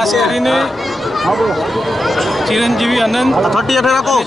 ખાસ કરીને ચિરંજીવી અનંત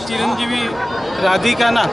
ચિરંજીવી રાધિકાના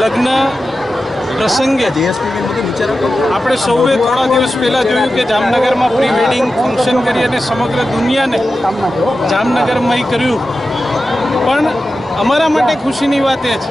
લગ્ન પ્રસંગે આપણે સૌએ થોડા દિવસ પહેલાં જોયું કે જામનગરમાં પ્રી વેડિંગ ફંક્શન કરી અને સમગ્ર દુનિયાને જામનગરમાં કર્યું. પણ અમારા માટે ખુશીની વાત એ છે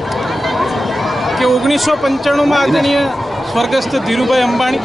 કે ઓગણીસો પંચાણુંમાં આદરણીય સ્વર્ગસ્થ ધીરુભાઈ અંબાણી.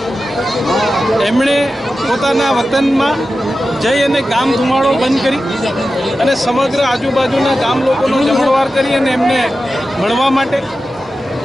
એમણે પોતાના વતનમાં જઈ અને ગામ ધુમાડો બંધ કરી અને સમગ્ર આજુબાજુના ગામ લોકોનો જમણવાર કરી અને એમને મળવા માટે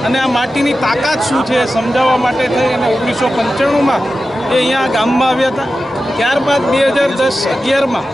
અને આ માટીની તાકાત શું છે સમજાવવા માટે થઈ અને ઓગણીસો પંચાણુંમાં એ અહીંયા ગામમાં આવ્યા હતા. ત્યારબાદ બે હજાર દસ અગિયારમાં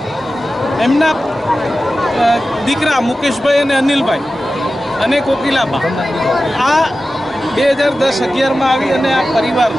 એમના દીકરા મુકેશભાઈ અને અનિલભાઈ અને કોકિલાબા આ બે હજાર દસ અગિયારમાં આવી અને આ પરિવાર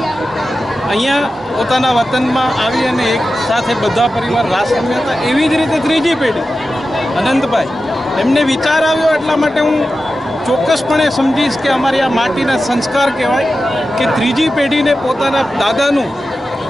અહીંયા પોતાના વતનમાં આવી અને એક સાથે બધા પરિવાર રાસ રમ્યા હતા. એવી જ રીતે ત્રીજી પેઢી, અનંતભાઈ, એમને વિચાર આવ્યો એટલા માટે હું ચોક્કસપણે સમજીશ કે અમારી આ માટીના સંસ્કાર કહેવાય કે ત્રીજી પેઢીને પોતાના દાદાનું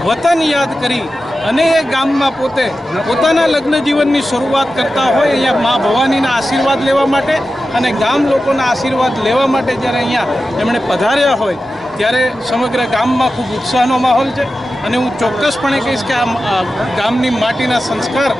વતન યાદ કરી અને એ ગામમાં પોતે પોતાના લગ્ન જીવનની શરૂઆત કરતા હોય અહીંયા મા ભવાનીના આશીર્વાદ લેવા માટે અને ગામ લોકોના આશીર્વાદ લેવા માટે જ્યારે અહીંયા એમણે પધાર્યા હોય, ત્યારે સમગ્ર ગામમાં ખૂબ ઉત્સાહનો માહોલ છે. અને હું ચોક્કસપણે કહીશ કે આ ગામની માટીના સંસ્કાર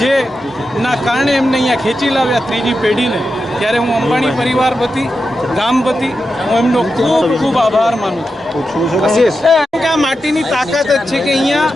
જે ના કારણે એમને અહીંયા ખેંચી લાવ્યા ત્રીજી પેઢીને ત્યારે હું અંબાણી પરિવાર વતી ગામ વતી હું એમનો ખૂબ ખૂબ આભાર માનું છું. આ માટીની તાકાત જ છે કે અહીંયા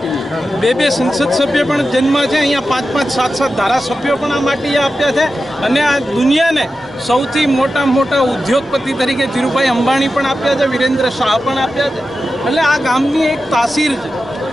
બે બે સંસદ સભ્ય પણ જન્મ છે અહીંયા પાંચ પાંચ સાત સાત ધારાસભ્યો પણ આ માટી આપ્યા છે. અને આ દુનિયાને સૌથી મોટા મોટા ઉદ્યોગપતિ તરીકે ધીરુભાઈ અંબાણી પણ આપ્યા છે વિરેન્દ્ર શાહ પણ આપ્યા છે. એટલે આ ગામની એક તાસીર છે.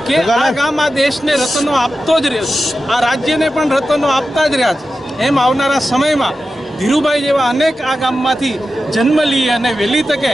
કે આ ગામ આ દેશને રત્નો આપતો જ રહ્યો છે. આ રાજ્યને પણ રત્નો આપતા જ રહ્યા છે. એમ આવનારા સમયમાં ધીરુભાઈ જેવા અનેક આ ગામમાંથી જન્મ લઈએ અને વહેલી તકે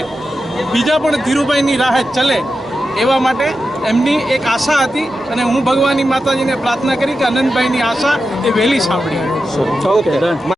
બીજા પણ ધીરુભાઈની રાહે ચલે એવા માટે એમની એક આશા હતી અને હું ભગવાનની માતાજીને પ્રાર્થના કરી કે આનંદભાઈની આશા એ વહેલી સાંભળી.